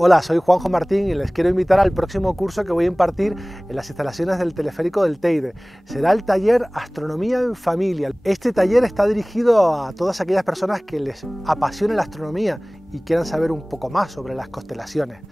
Hola, soy Juanjo Martín y les quiero invitar al próximo curso que voy a impartir en las instalaciones del teleférico del Teide. Será el taller Astronomía en Familia. Este taller está dirigido a todas aquellas personas que les apasione la astronomía y quieran saber un poco más sobre las constelaciones.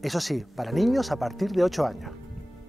Eso sí, para niños a partir de 8 años.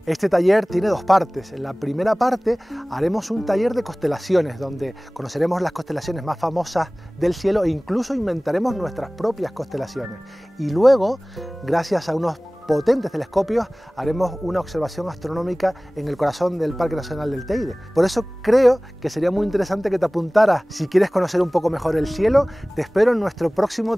Este taller tiene dos partes. En la primera parte haremos un taller de constelaciones, donde conoceremos las constelaciones más famosas del cielo e incluso inventaremos nuestras propias constelaciones. Y luego, gracias a unos potentes telescopios, haremos una observación astronómica en el corazón del Parque Nacional del Teide. Por eso creo que sería muy interesante que te apuntaras. Si quieres conocer un poco mejor el cielo, te espero en nuestro próximo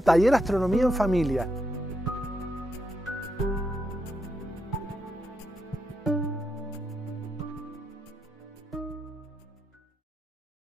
taller Astronomía en Familia.